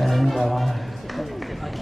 Uh,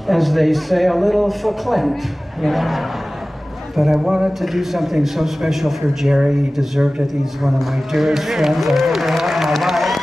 as they say, a little verklempt, you know. But I wanted to do something so special for Jerry. He deserved it. He's one of my dearest friends I've ever had in my life.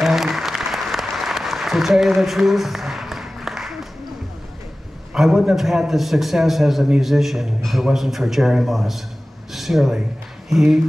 And to tell you the truth, I wouldn't have had the success as a musician if it wasn't for Jerry Moss. Sincerely. He,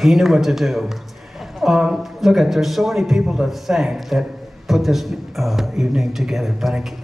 he knew what to do. Um, look at, there's so many people to thank that put this uh, evening together, but I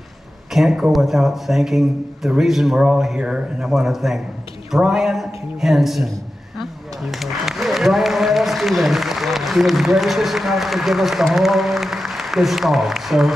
can't go without thanking the reason we're all here, and I want to thank Brian Henson. Brian let us do this. He was gracious enough to give us the whole gestalt. So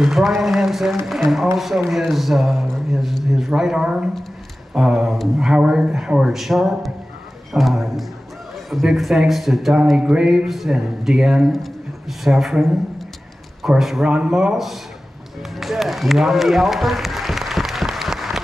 with Brian Henson and also his, uh, his, his right arm, um, Howard, Howard Sharp. Uh, a big thanks to Donnie Graves and Deanne Saffron. Of course, Ron Moss, Ronnie Albert,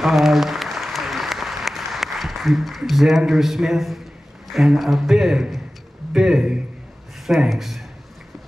uh, Xander Smith, and a big, big thanks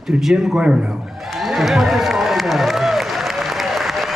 to Jim Guerinot.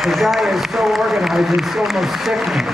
The guy is so organized, it's almost sickening.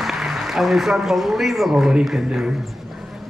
I mean, it's unbelievable what he can do.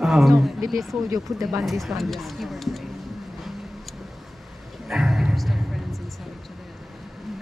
Um, they told you put the band this one?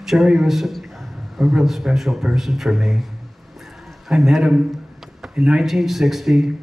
Jerry was a, a real special person for me. I met him in 1960.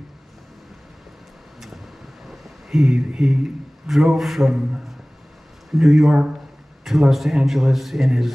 He, he drove from New York to Los Angeles in his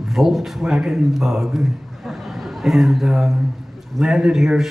Volkswagen bug and um, landed here.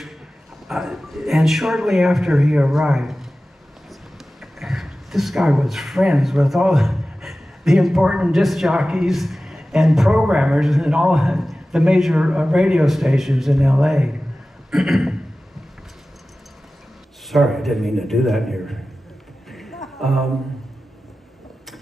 Uh, and shortly after he arrived, this guy was friends with all the important disc jockeys and programmers and all the major uh, radio stations in LA. Sorry, I didn't mean to do that here. Um,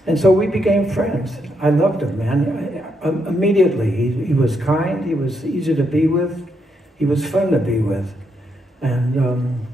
and so we became friends. I loved him, man. I, I, immediately, he, he was kind, he was easy to be with, he was fun to be with. And um,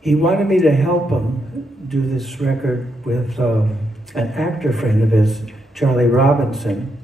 he wanted me to help him do this record with um, an actor friend of his, Charlie Robinson.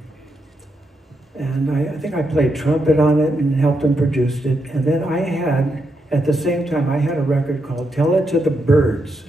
And I, I, think I played trumpet on it and helped him produce it. And then I had, at the same time, I had a record called Tell It to the Birds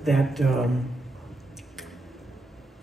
that um,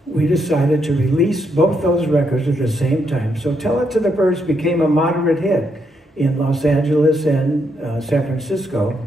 we decided to release both those records at the same time. So Tell It to the Birds became a moderate hit in Los Angeles and uh, San Francisco.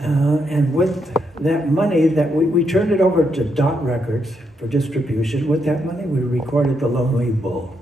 Uh, and with that money that we, we turned it over to Dot Records for distribution. With that money, we recorded The Lonely Bull.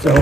So,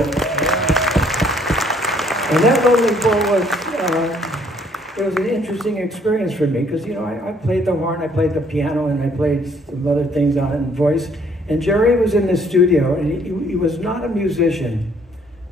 and that Lonely Bull was, uh, it was an interesting experience for me because, you know, I, I, played the horn, I played the piano, and I played some other things on it and voice. And Jerry was in the studio, and he, he was not a musician,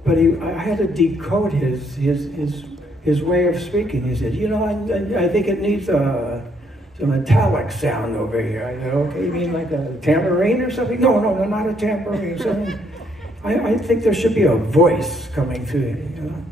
but he, I had to decode his, his, his his way of speaking. He said, you know, I, I think it needs a, a metallic sound over here. I said, okay, you mean like a tambourine or something? No, no, no, not a tambourine. So I, I think there should be a voice coming through. You know?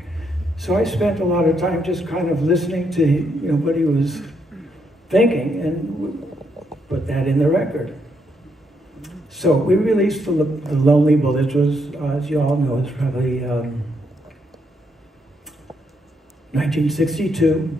So I spent a lot of time just kind of listening to you know what he was thinking and put that in the record. So we released the, the Lonely Bull, which was, uh, as you all know, it's probably um, 1962,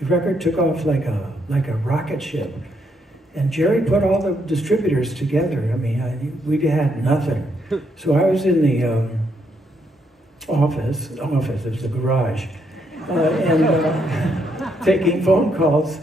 the record took off like a like a rocket ship, and Jerry put all the distributors together. I mean, I, we had nothing, so I was in the um, office. Office, it was the garage, uh, and uh, taking phone calls,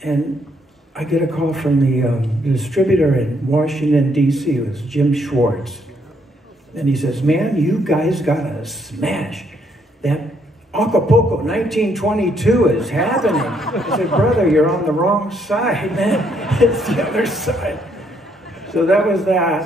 and I get a call from the, um, distributor in Washington D.C. It was Jim Schwartz, and he says, "Man, you guys got a smash." that Acapulco 1922 is happening. I said, brother, you're on the wrong side, man. It's the other side. So that was that.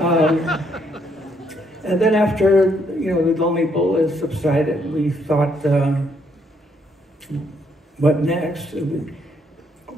Um, and then after, you know, the Lonely Bull has subsided, we thought, um, what next?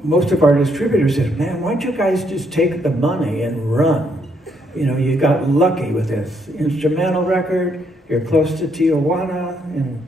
Most of our distributors said, man, why don't you guys just take the money and run? You know, you got lucky with this instrumental record you're close to Tijuana, and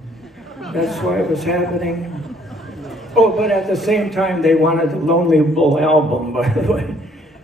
that's why it was happening. Oh, but at the same time, they wanted the Lonely Bull album, by the way.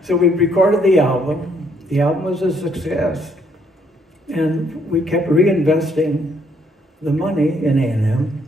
So we recorded the album. The album was a success. And we kept reinvesting the money in A&M.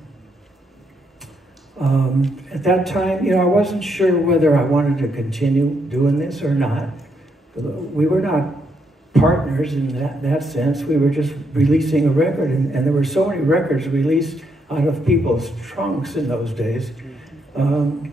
Um, at that time, you know, I wasn't sure whether I wanted to continue doing this or not. We were not partners in that, that sense. We were just releasing a record, and, and there were so many records released out of people's trunks in those days. Um,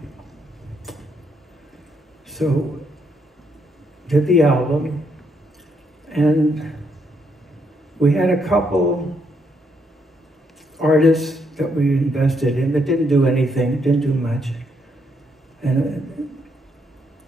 so, did the album, and we had a couple artists that we invested in that didn't do anything, didn't do much. And,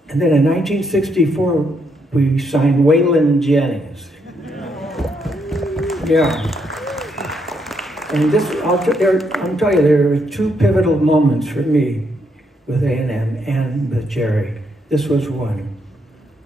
and then in 1964, we signed Waylon Jennings. Yeah. And this, I'll, there, I'll tell you, there were two pivotal moments for me with A&M and with Jerry. This was one.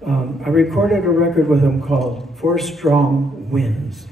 Um, I recorded a record with him called Four Strong Winds.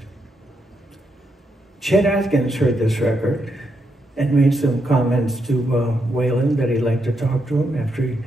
Chet Atkins heard this record and made some comments to uh, Waylon that he'd like to talk to him after he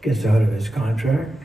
gets out of his contract.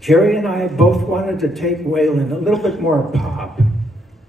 Jerry and I both wanted to take Waylon a little bit more pop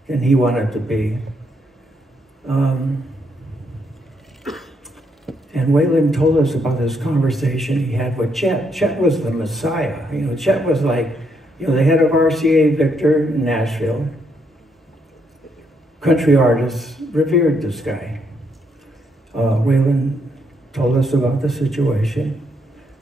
than he wanted to be. Um, and Waylon told us about this conversation he had with Chet. Chet was the messiah. You know, Chet was like, you know, the head of RCA Victor in Nashville. Country artists revered this guy. Uh, Waylon told us about the situation.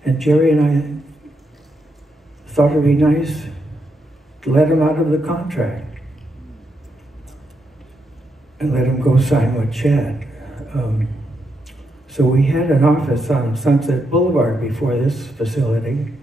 And Jerry and I thought it'd be nice to let him out of the contract and let him go sign with Chad. Um, so we had an office on Sunset Boulevard before this facility.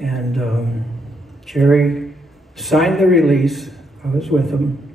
And um, Jerry signed the release. I was with him.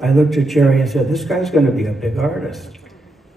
I looked at Jerry and said, this guy's going to be a big artist.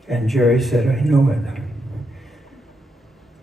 And Jerry said, I know it.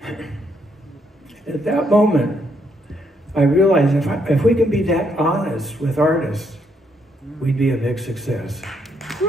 At that moment, I realized if, I, if we can be that honest with artists, we'd be a big success. Yeah.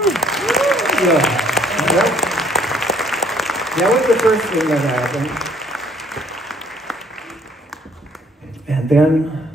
That, that was the first thing that happened. And then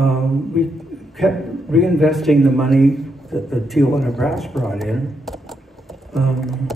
um, we kept reinvesting the money that the Tijuana Brass brought in. Um,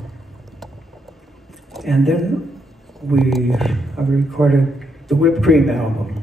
and then we I recorded the Whipped Cream album.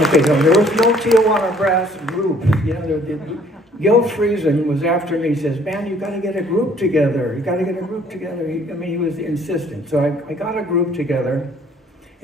Okay, so there was no Tijuana Brass group. You know, the, Gil Friesen was after me. He says, "Man, you got to get a group together. You got to get a group together." He, I mean, he was insistent. So I, I got a group together,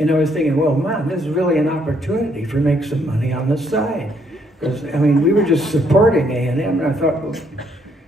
and I was thinking, "Well, man, this is really an opportunity for make some money on the side." Because I mean, we were just supporting A and M, and I thought, well,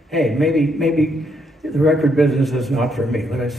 "Hey, maybe maybe the record business is not for me. Let us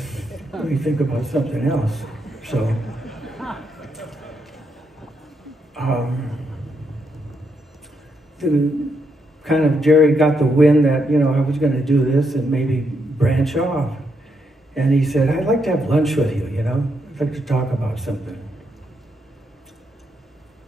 let me think about something else." So. Um, the kind of Jerry got the wind that, you know, I was going to do this and maybe branch off. And he said, I'd like to have lunch with you, you know? To talk about something.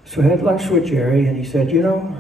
So I had lunch with Jerry and he said, you know,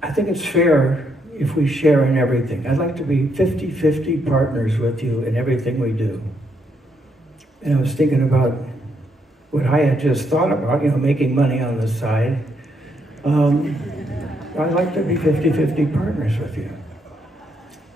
I think it's fair if we share in everything. I'd like to be 50-50 partners with you in everything we do. And I was thinking about what I had just thought about, you know, making money on the side. Um, I'd like to be 50-50 partners with you.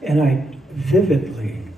And I vividly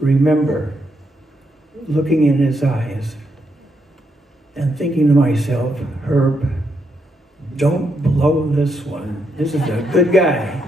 remember looking in his eyes and thinking to myself, Herb, don't blow this one. This is a good guy.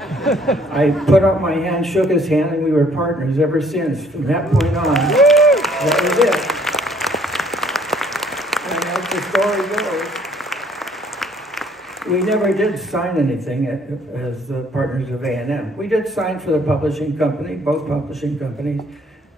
I put up my hand, shook his hand, and we were partners ever since. From that point on, that was it. And as the story goes, we never did sign anything as uh, partners of A&M. We did sign for the publishing company, both publishing companies,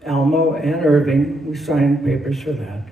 Almo and Irving. We signed papers for that,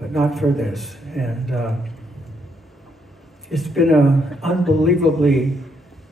but not for this. And uh, it's been an unbelievably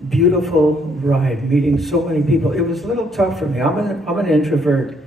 beautiful ride, meeting so many people. It was a little tough for me. I'm an, I'm an introvert,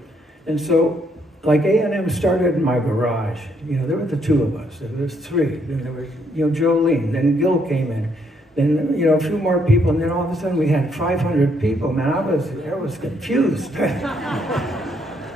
and so like A&M started in my garage. You know, there were the two of us. There was three. Then there was, you know, Jolene. Then Gil came in. then you know a few more people, and then all of a sudden we had 500 people. Man, I was I was confused.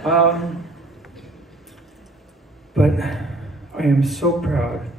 um, but I am so proud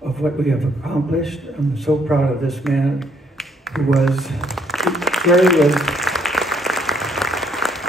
of what we have accomplished. I'm so proud of this man who was Jerry was.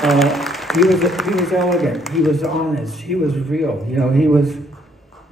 Uh, he was he was elegant. He was honest. He was real. You know, he was.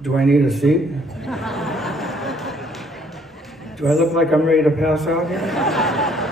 Do I need a seat? Do I look like I'm ready to pass out here?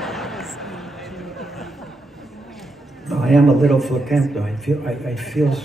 No, I am a little flippant though. I feel I, I feel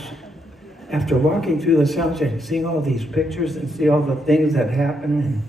after walking through the sunset and seeing all these pictures and see all the things that happen.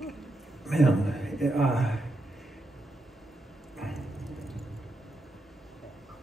and Man, uh,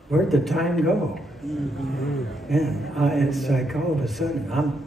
where'd the time go? Man, uh, it's like all of a sudden I'm.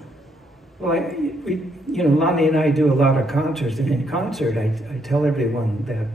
Well, I, we, you know, Lani and I do a lot of concerts, and in concert, I, I tell everyone that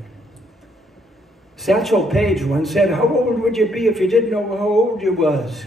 Satchel Paige once said, "How old would you be if you didn't know how old you was?"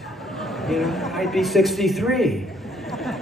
You know, I'd be 63.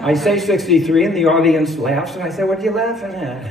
I say 63, and the audience laughs, and I say, "What are you laughing at?"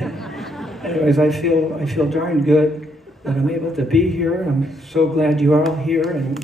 Anyways, I feel I feel darn good that I'm able to be here. I'm so glad you are all here, and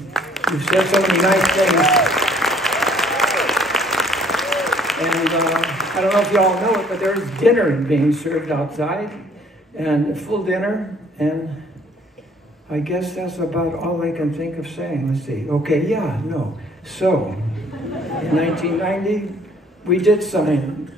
you've said so many nice things. And uh, I don't know if you all know it, but there's dinner being served outside, and full dinner, and I guess that's about all I can think of saying. Let's see. Okay, yeah, no. So, in 1990, we did sign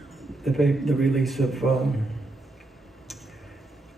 the, the release of um,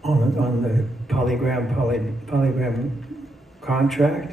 on, on the polygram poly, polygram contract,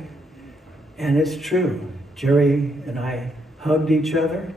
and it's true. Jerry and I hugged each other.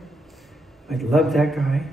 I love that guy.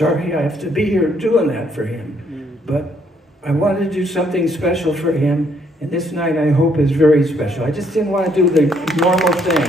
Sorry I have to be here doing that for him, mm. but I wanted to do something special for him, and this night I hope is very special. I just didn't want to do the normal thing.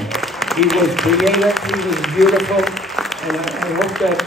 He was creative, he was beautiful, and I, I hope that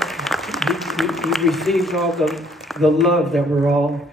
he, he, he receives all the, the love that we're all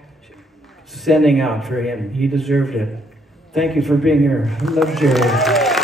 sending out for him. He deserved it. Thank you for being here. I love Jerry.